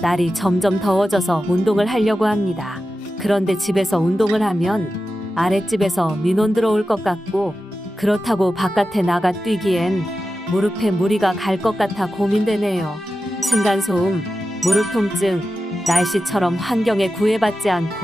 날이 점점 더워져서 운동을 하려고 합니다. 그런데 집에서 운동을 하면 아랫집에서 민원 들어올 것 같고 그렇다고 바깥에 나가 뛰기엔 무릎에 무리가 갈 것 같아 고민되네요. 층간소음, 무릎 통증, 날씨처럼 환경에 구애받지 않고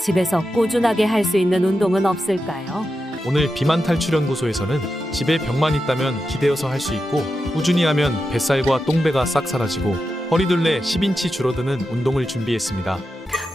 집에서 꾸준하게 할 수 있는 운동은 없을까요? 오늘 비만 탈출 연구소에서는 집에 벽만 있다면 기대어서 할 수 있고 꾸준히 하면 뱃살과 똥배가 싹 사라지고 허리둘레 10인치 줄어드는 운동을 준비했습니다.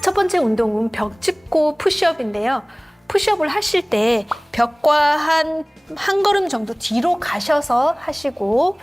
첫 번째 운동은 벽 짚고 푸시업인데요. 푸시업을 하실 때 벽과 한, 한 걸음 정도 뒤로 가셔서 하시고,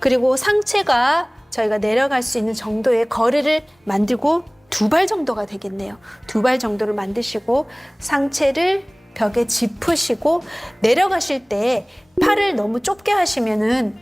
그리고 상체가 저희가 내려갈 수 있는 정도의 거리를 만들고 두 발 정도가 되겠네요. 두 발 정도를 만드시고, 상체를 벽에 짚으시고, 내려가실 때 팔을 너무 좁게 하시면은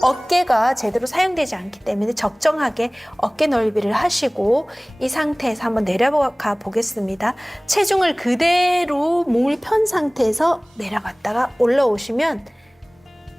어깨가 제대로 사용되지 않기 때문에 적정하게 어깨 넓이를 하시고 이 상태에서 한번 내려가 보겠습니다. 체중을 그대로 몸을 편 상태에서 내려갔다가 올라오시면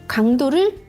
강도를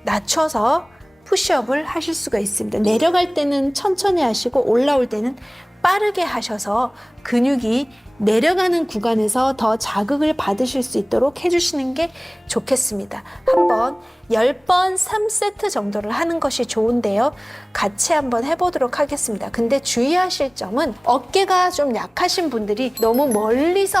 낮춰서 푸시업을 하실 수가 있습니다. 내려갈 때는 천천히 하시고 올라올 때는 빠르게 하셔서 근육이 내려가는 구간에서 더 자극을 받으실 수 있도록 해주시는 게 좋겠습니다. 한번 10번 3세트 정도를 하는 것이 좋은데요. 같이 한번 해보도록 하겠습니다. 근데 주의하실 점은 어깨가 좀 약하신 분들이 너무 멀리서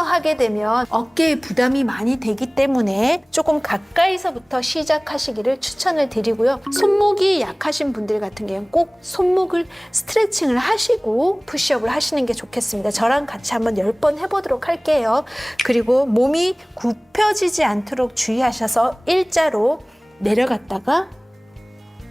하게 되면 어깨에 부담이 많이 되기 때문에 조금 가까이서부터 시작하시기를 추천을 드리고요. 손목이 약하신 분들 같은 경우는 꼭 손목을 스트레칭을 하시고 푸시업을 하시는 게 좋겠습니다. 저랑 같이 한번 10번 해보도록 할게요. 그리고 몸이 굽혀지지 않도록 주의하셔서 일자로 내려갔다가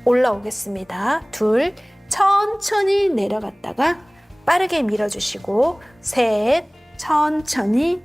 올라오겠습니다. 둘, 천천히 내려갔다가 빠르게 밀어주시고, 셋, 천천히,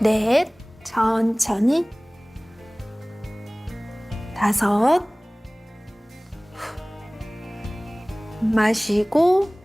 넷, 천천히, 다섯, 마시고,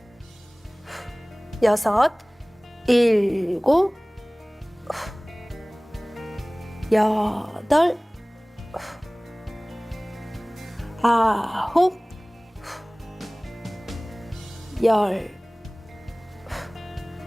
여섯, 일곱, 여덟, 아홉, 열.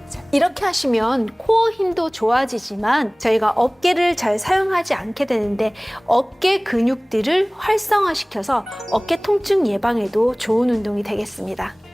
자, 이렇게 하시면 코어 힘도 좋아지지만 저희가 어깨를 잘 사용하지 않게 되는데 어깨 근육들을 활성화시켜서 어깨 통증 예방에도 좋은 운동이 되겠습니다.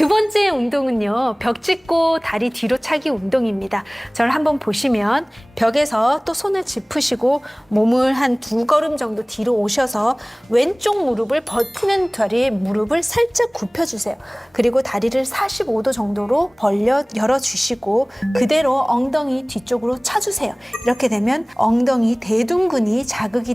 두 번째 운동은요, 벽 짚고 다리 뒤로 차기 운동입니다. 저를 한번 보시면 벽에서 또 손을 짚으시고 몸을 한 두 걸음 정도 뒤로 오셔서 왼쪽 무릎을 버티는 다리의 무릎을 살짝 굽혀주세요. 그리고 다리를 45도 정도로 벌려 열어주시고 그대로 엉덩이 뒤쪽으로 차주세요. 이렇게 되면 엉덩이 대둔근이 자극이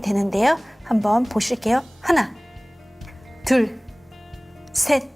되는데요. 한번 보실게요. 하나, 둘, 셋,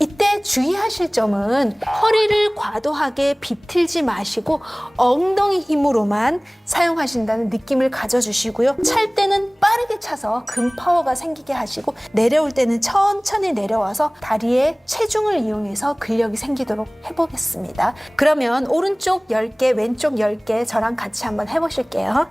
이때 주의하실 점은 허리를 과도하게 비틀지 마시고 엉덩이 힘으로만 사용하신다는 느낌을 가져주시고요. 찰 때는 빠르게 차서 금 파워가 생기게 하시고 내려올 때는 천천히 내려와서 다리에 체중을 이용해서 근력이 생기도록 해보겠습니다. 그러면 오른쪽 10개, 왼쪽 10개 저랑 같이 한번 해보실게요.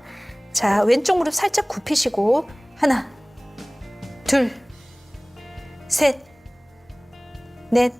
자, 왼쪽 무릎 살짝 굽히시고 하나, 둘, 셋, 넷,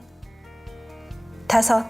다섯,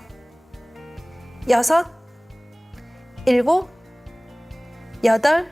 여섯, 일곱, 여덟,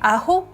아홉,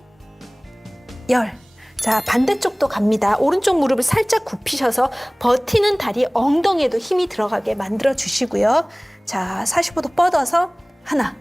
열. 자, 반대쪽도 갑니다. 오른쪽 무릎을 살짝 굽히셔서 버티는 다리 엉덩이에도 힘이 들어가게 만들어 주시고요. 자, 45도 뻗어서 하나,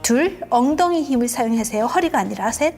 둘, 엉덩이 힘을 사용하세요. 허리가 아니라 셋,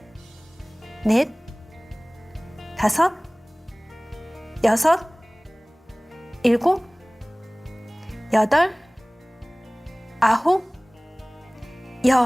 넷, 다섯, 여섯, 일곱, 여덟, 아홉, 열.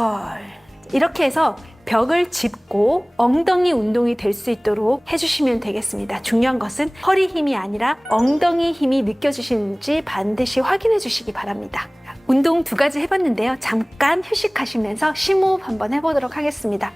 이렇게 해서 벽을 짚고 엉덩이 운동이 될 수 있도록 해주시면 되겠습니다. 중요한 것은 허리 힘이 아니라 엉덩이 힘이 느껴지시는지 반드시 확인해 주시기 바랍니다. 운동 두 가지 해봤는데요. 잠깐 휴식하시면서 심호흡 한번 해보도록 하겠습니다.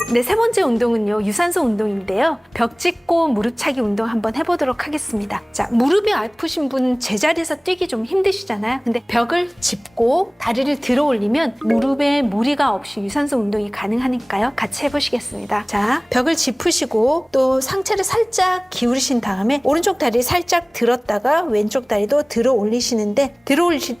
네, 세 번째 운동은요, 유산소 운동인데요. 벽 짚고 무릎 차기 운동 한번 해보도록 하겠습니다. 자, 무릎이 아프신 분 제자리에서 뛰기 좀 힘드시잖아요. 근데 벽을 짚고 다리를 들어 올리면 무릎에 무리가 없이 유산소 운동이 가능하니까요. 같이 해보시겠습니다. 자, 벽을 짚으시고 또 상체를 살짝 기울이신 다음에 오른쪽 다리 살짝 들었다가 왼쪽 다리도 들어 올리시는데 들어 올리실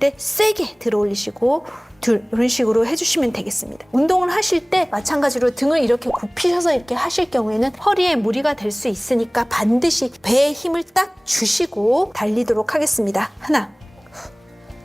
때 세게 들어 올리시고 둘 이런 식으로 해주시면 되겠습니다. 운동을 하실 때 마찬가지로 등을 이렇게 굽히셔서 이렇게 하실 경우에는 허리에 무리가 될 수 있으니까 반드시 배에 힘을 딱 주시고 달리도록 하겠습니다. 하나,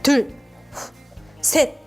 둘, 셋,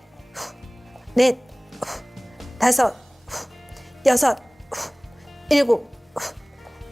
넷, 다섯, 여섯, 일곱,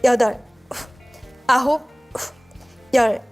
여덟, 아홉, 열.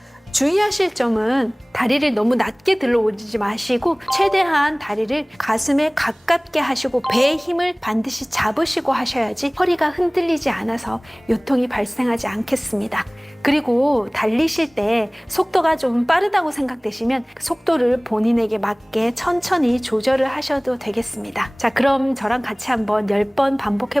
주의하실 점은 다리를 너무 낮게 들러 올리지 마시고 최대한 다리를 가슴에 가깝게 하시고 배의 힘을 반드시 잡으시고 하셔야지 허리가 흔들리지 않아서 요통이 발생하지 않겠습니다. 그리고 달리실 때 속도가 좀 빠르다고 생각되시면 그 속도를 본인에게 맞게 천천히 조절을 하셔도 되겠습니다. 자, 그럼 저랑 같이 한번 10번 반복해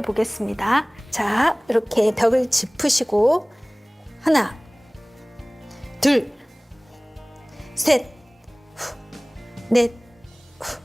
보겠습니다. 자, 이렇게 벽을 짚으시고 하나, 둘, 셋, 후, 넷, 후,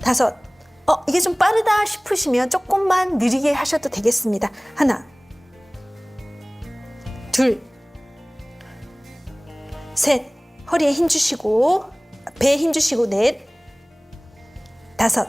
다섯. 어, 이게 좀 빠르다 싶으시면 조금만 느리게 하셔도 되겠습니다. 하나, 둘, 셋. 허리에 힘 주시고, 배에 힘 주시고, 넷, 다섯,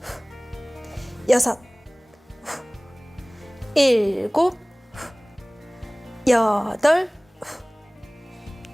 후, 여섯, 후, 일곱, 후, 여덟,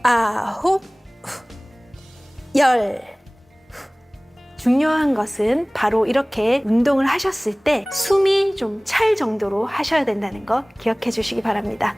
아홉, 열. 중요한 것은 바로 이렇게 운동을 하셨을 때 숨이 좀 찰 정도로 하셔야 된다는 거 기억해 주시기 바랍니다.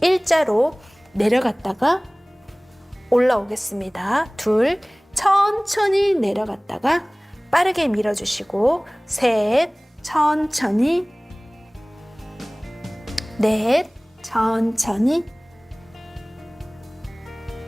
일자로 내려갔다가 올라오겠습니다. 둘, 천천히 내려갔다가 빠르게 밀어주시고, 셋, 천천히 넷, 천천히.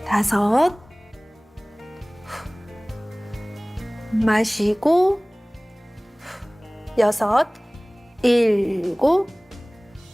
다섯. 후. 마시고. 후. 여섯. 일곱.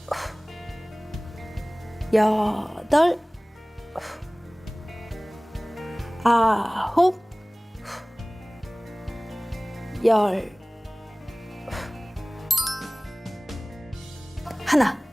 후. 여덟. 후. 아홉. 후. 열. 하나.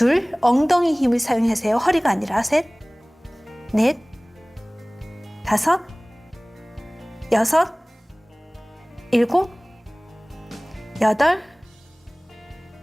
둘, 엉덩이 힘을 사용하세요. 허리가 아니라 셋, 넷, 다섯, 여섯, 일곱, 여덟,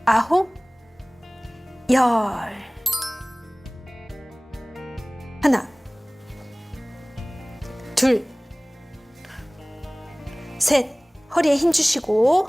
아홉, 열. 하나, 둘, 셋, 허리에 힘 주시고,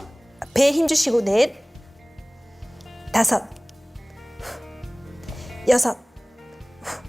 배에 힘 주시고, 넷, 다섯, 여섯, 후,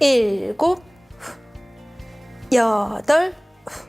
일곱, 후, 여덟, 후,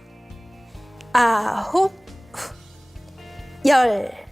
아홉, 후, 열.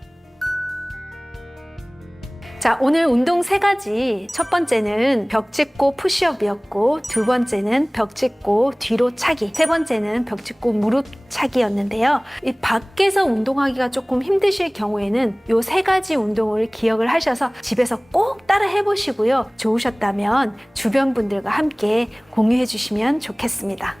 자, 오늘 운동 세 가지. 첫 번째는 벽 짚고 푸시업이었고, 두 번째는 벽 짚고 뒤로 차기, 세 번째는 벽 짚고 무릎 차기였는데요. 이 밖에서 운동하기가 조금 힘드실 경우에는 이세 가지 운동을 기억을 하셔서 집에서 꼭 따라 해보시고요. 좋으셨다면 주변 분들과 함께 공유해 주시면 좋겠습니다.